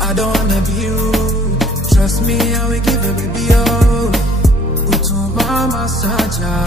I don't wanna be rude. Trust me, I will give you baby oh. Utuma masaja,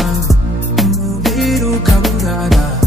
mubiru kaburara.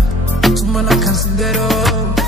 Utuma na kansindero.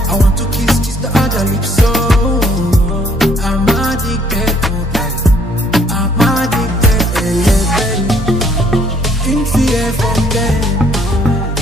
I want to kiss, kiss the other lips so.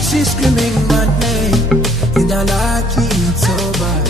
She's screaming my name. With a lucky, it's so bad.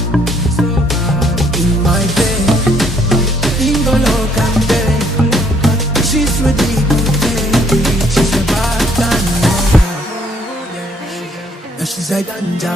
In my bed, Ingolo can. She's ready to. She's a bad. And she's a ganja,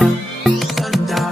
ganja.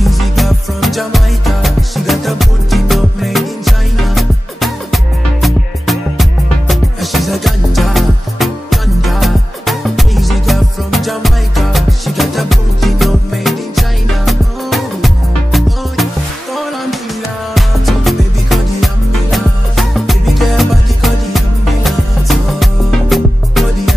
Easy girl from Jamaica. She got a booty up made in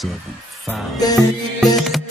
seven, five.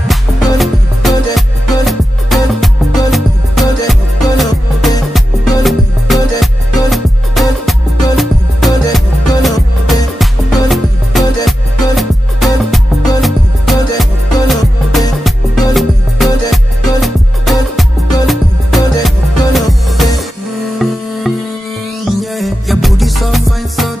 Your booty so fine, so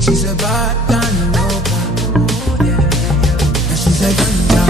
She's a bad and no oh, And she's a ganja,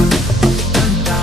ganja.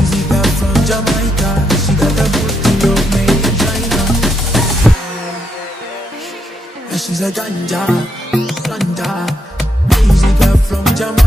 Easy girl from Jamaica. She got a booty love made in. And she's a ganja, ganja. Easy girl from Jamaica.